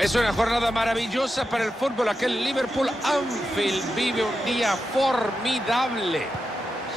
Es una jornada maravillosa para el fútbol. Aquel Liverpool Anfield vive un día formidable.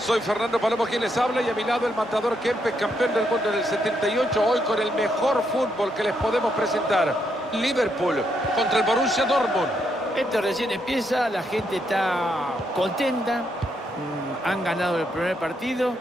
Soy Fernando Palomo quien les habla y a mi lado el matador Kempe, campeón del mundo del 78, hoy con el mejor fútbol que les podemos presentar. Liverpool contra el Borussia Dortmund. Esto recién empieza, la gente está contenta, mm, han ganado el primer partido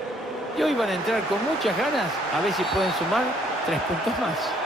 y hoy van a entrar con muchas ganas a ver si pueden sumar tres puntos más.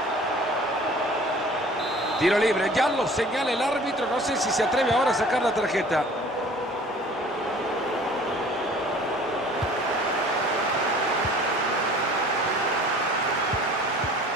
Tiro libre, ya lo señala el árbitro, no sé si se atreve ahora a sacar la tarjeta.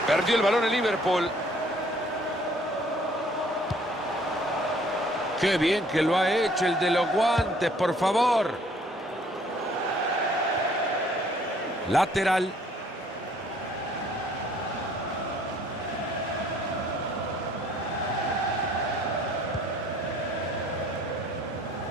Perdió el balón el Liverpool. Qué bien que lo ha hecho el de los guantes, por favor. Lateral.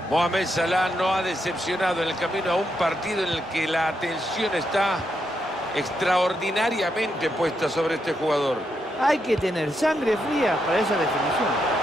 Mohamed Salah no ha decepcionado en el camino a un partido en el que la atención está extraordinariamente puesta sobre este jugador. Hay que tener sangre fría para esa definición.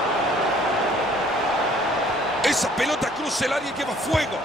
Esa pelota cruza el área y lleva fuego.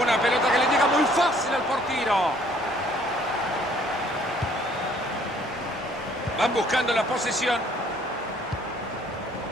Una pelota que le llega muy fácil al portero. Van buscando la posesión.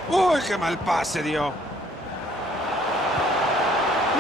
Uy, qué mal pase dio.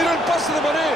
Mira el pase de Mané.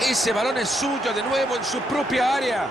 Ese balón es suyo de nuevo en su propia área.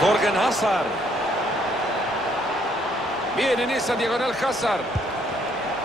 Jorgen Hazard. Bien en esa diagonal Hazard.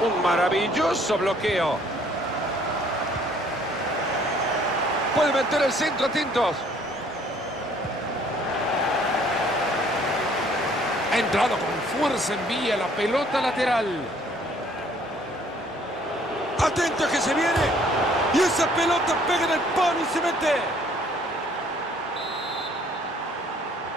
Un maravilloso bloqueo. Puede meter el centro, atentos. Entrado con fuerza en vía la pelota lateral. Atento que se viene. Y esa pelota pega en el palo y se mete.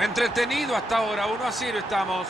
Entretenido hasta ahora. 1 a 0 estamos.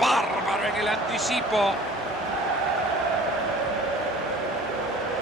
Bárbaro en el anticipo.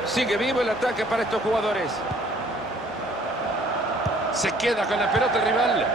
Sigue vivo el ataque para estos jugadores. Se queda con la pelota el rival.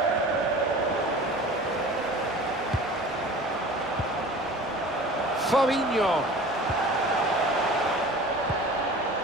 Fabiño.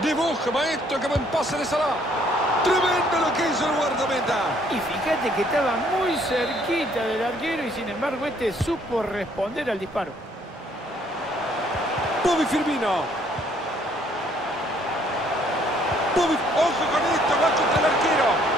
Dibuja, maestro, que buen pase de Salah. Tremendo lo que hizo el guardameta. Y fíjate que estaba muy cerquita del arquero y sin embargo este supo responder al disparo. Bobby Firmino. Bobby, ojo con esto, va contra el arquero.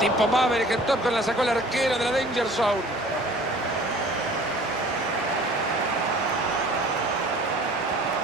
Tipo Maverick que toca la sacó el arquero de la Danger Zone.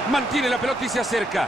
Mantiene la pelota y se acerca.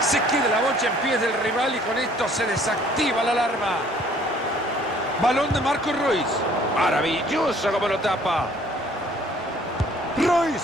Se queda la bocha en pies del rival y con esto se desactiva la alarma. Balón de Marco Ruiz. Maravilloso como lo tapa. Ruiz.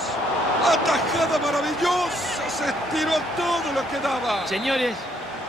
Atajada maravillosa. Se estiró todo lo que daba. Señores,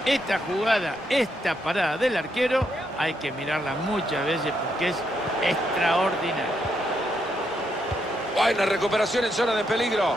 esta jugada, esta parada del arquero, hay que mirarla muchas veces porque es extraordinaria. Buena recuperación en zona de peligro.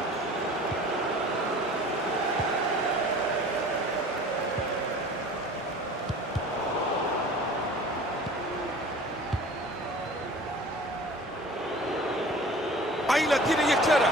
Ahí la tiene y es clara.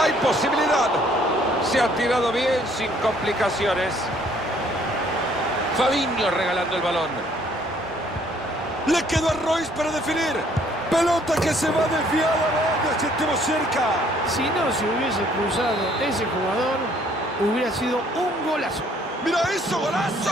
Hay posibilidad. Se ha tirado bien sin complicaciones. Fabiño regalando el balón. Le quedó a Royce para definir. Pelota que se va desviada, vaya, se estuvo cerca. Si no se hubiese cruzado ese jugador, hubiera sido un golazo. ¡Mira eso, golazo!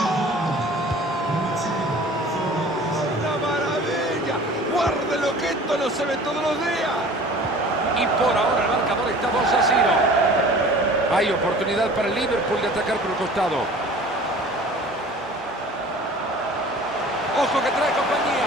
¡Una maravilla! ¡Guarde lo que esto no se ve todos los días! Y por ahora el marcador está 2 a 0. Hay oportunidad para el Liverpool de atacar por el costado. Ojo que trae compañía.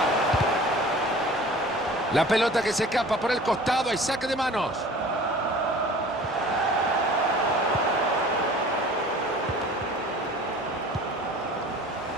La pelota que se escapa por el costado. Hay saque de manos.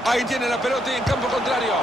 Ahí tiene la pelota y en campo contrario.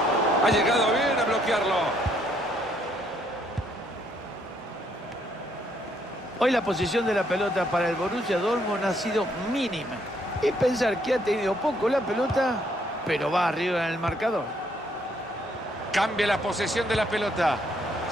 Ha llegado bien a bloquearlo. Hoy la posición de la pelota para el Borussia Dortmund ha sido mínima. Y pensar que ha tenido poco la pelota, pero va arriba en el marcador. Cambia la posesión de la pelota.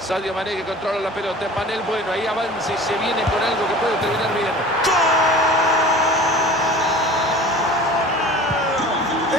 Sadio Mané que controla la pelota. Manel bueno, ahí avanza y se viene con algo que puede terminar bien. ¡Gol!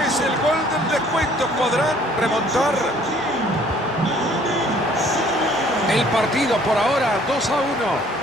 Es el gol del descuento. ¿Podrán remontar? El partido por ahora 2 a 1.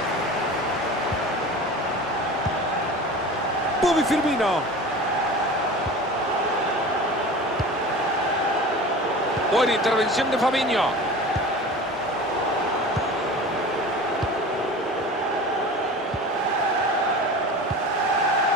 Bobby Firmino. Buena intervención de Fabinho.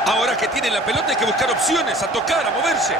Ahora que tiene la pelota hay que buscar opciones, a tocar, a moverse.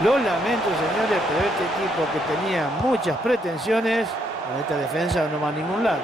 Lo lamento, señores, pero este equipo que tenía muchas pretensiones, con esta defensa no va a ningún lado.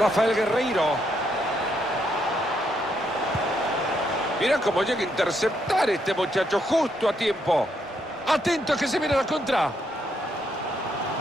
Rafael Guerreiro. Mira cómo llega a interceptar este muchacho justo a tiempo. Atento que se viene la contra.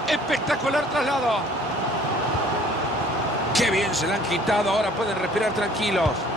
Espectacular traslado. Qué bien se la han quitado. Ahora pueden respirar tranquilos.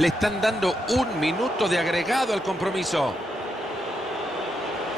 Le están dando un minuto de agregado al compromiso.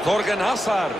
Jorgen Hazard.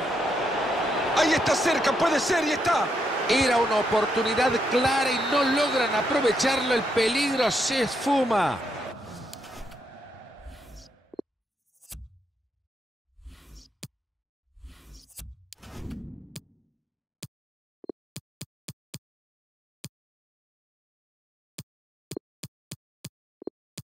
Ahí está cerca, puede ser, y está. Era una oportunidad clara y no logran aprovecharlo. El peligro se esfuma.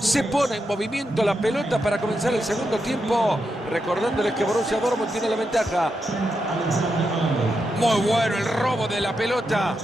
Se pone en movimiento la pelota para comenzar el segundo tiempo. Recordándoles que Borussia Dortmund tiene la ventaja. Muy bueno el robo de la pelota.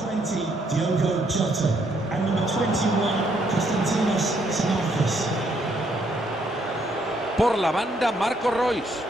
Por la banda Marco Royce.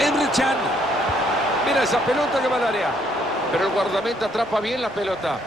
Henry Chan. Mira esa pelota que va al área. Pero el guardameta atrapa bien la pelota.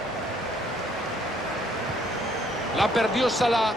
La perdió Salah.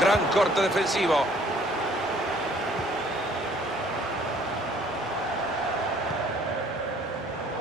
Gran corte defensivo.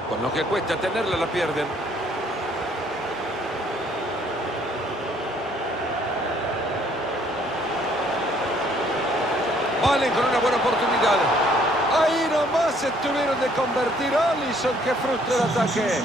Con lo que cuesta tenerla la pierden. Allen con una buena oportunidad. Ahí nomás se tuvieron de convertir Allison que frustra el ataque.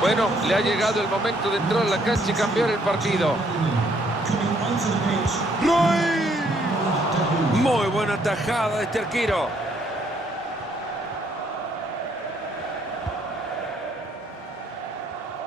Bueno, le ha llegado el momento de entrar a la cancha y cambiar el partido. Muy buena tajada de este arquero.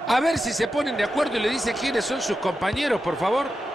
A ver si se ponen de acuerdo y le dice quiénes son sus compañeros, por favor.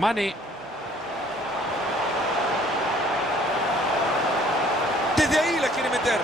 Mane. Desde ahí la quiere meter.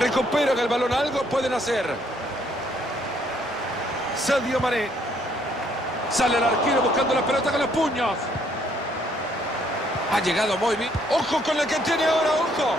Recuperan el balón. Algo pueden hacer. Sadio Mané. Sale el arquero buscando la pelota con los puños. Ha llegado muy. ¡Ojo con la que tiene ahora! ¡Ojo!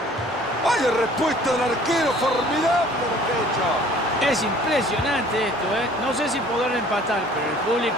¡Vaya respuesta del arquero! ¡Formidable! Es impresionante esto, ¿eh? No sé si podrán empatar, pero el público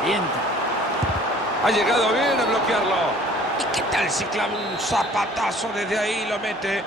calienta. Ha llegado bien a bloquearlo. ¿Y qué tal si clava un zapatazo desde ahí y lo mete?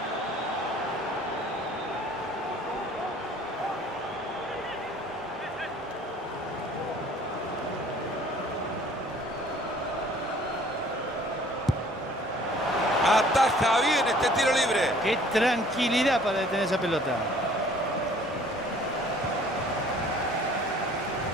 Ataja bien este tiro libre. Qué tranquilidad para detener esa pelota.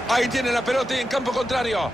Ahí tiene la pelota y en campo contrario.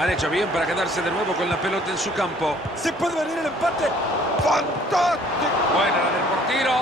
Han hecho bien para quedarse de nuevo con la pelota en su campo. Se puede venir el empate. ¡Fantástico! Buena la del portero.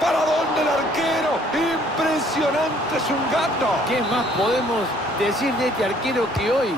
¿Para dónde el arquero? Impresionante, es un gato. ¿Qué más podemos decir de este arquero que hoy,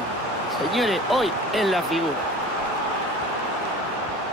señores, hoy es la figura?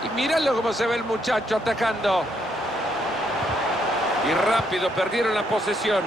Y míralo cómo se ve el muchacho atacando. Y rápido perdieron la posesión.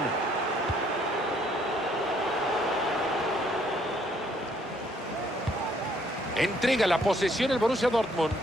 Entrega la posesión el Borussia Dortmund.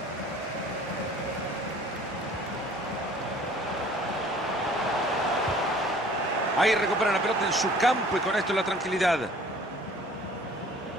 Ahí recuperan la pelota en su campo y con esto la tranquilidad.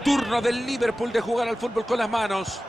Turno del Liverpool de jugar al fútbol con las manos.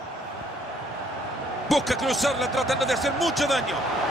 Busca cruzarla tratando de hacer mucho daño.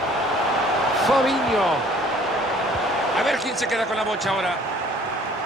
Fabinho. A ver quién se queda con la bocha ahora.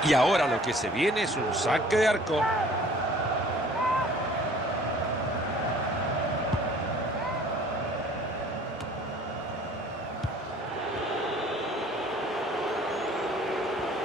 Y ahora lo que se viene es un saque de arco.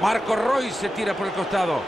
Marco Roy se tira por el costado.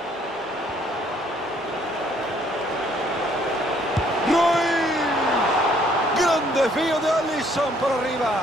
Roy. Gran desvío de Allison por arriba.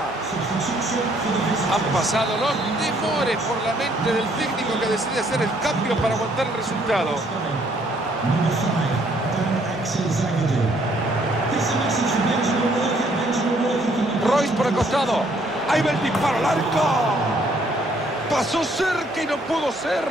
Han pasado los temores por la mente del técnico que decide hacer el cambio para aguantar el resultado. Royce por el costado. Ahí va el disparo al arco. Pasó cerca y no pudo ser.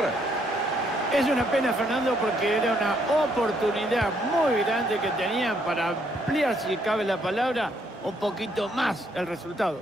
Es una pena, Fernando, porque era una oportunidad muy grande que tenían para ampliar, si cabe la palabra, un poquito más el resultado.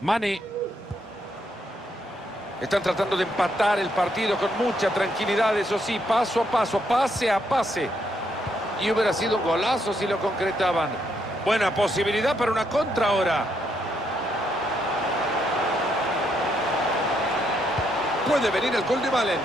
Mane. Están tratando de empatar el partido con mucha tranquilidad, eso sí, paso a paso, pase a pase. Y hubiera sido un golazo si lo concretaban. Buena posibilidad para una contra ahora. Puede venir el gol de Valen.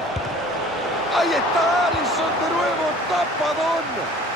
Ahí está Allison de nuevo, tapadón.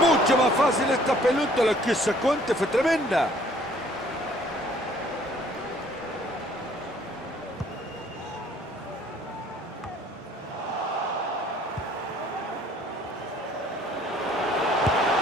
Mucho más fácil esta pelota, la que sacó antes fue tremenda.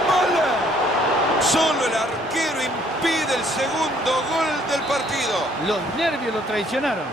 ¡Mala! Solo el arquero impide el segundo gol del partido. Los nervios lo traicionaron.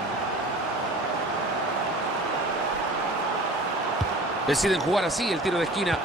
Deciden jugar así el tiro de esquina.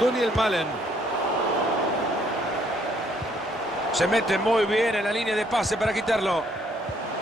Daniel Malen. Se mete muy bien en la línea de pase para quitarlo.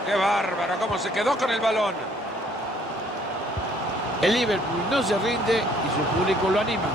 ¡Qué bárbaro! ¿Cómo se quedó con el balón? El Liverpool no se rinde y su público lo anima.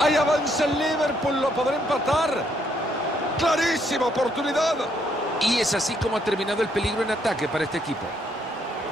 Ahí avanza el Liverpool, lo podrá empatar. Clarísima oportunidad. Y es así como ha terminado el peligro en ataque para este equipo.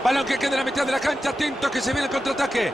Balón que queda en la mitad de la cancha. Atento que se viene el contraataque.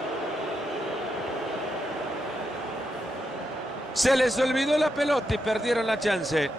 Se les olvidó la pelota y perdieron la chance.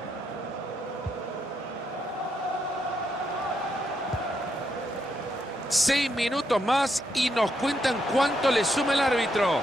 Seis minutos más y nos cuentan cuánto le suma el árbitro.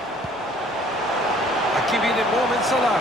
Aquí viene Mohamed Salah.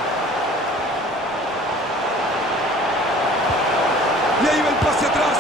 Y ahí va el pase atrás.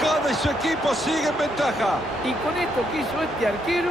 Y su equipo sigue en ventaja. Y con esto que hizo este arquero,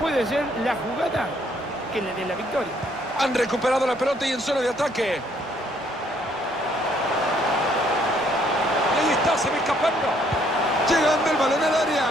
puede ser la jugada que le dé la victoria. Han recuperado la pelota y en zona de ataque. Y ahí está, se va escapando. Llegando el balón al área.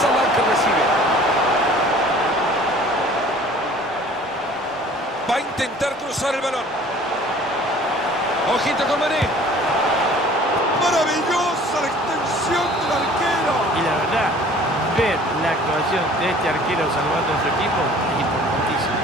Salah que recibe. Va a intentar cruzar el balón. Ojito con Mané. Maravillosa la extensión del arquero. Y la verdad, ver la actuación de este arquero salvando a su equipo es importantísimo.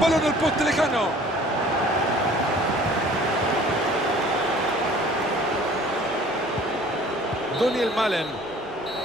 Balón al poste lejano. Daniel Malen.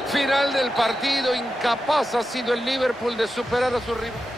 Final del partido. Incapaz ha sido el Liverpool de superar a su rival.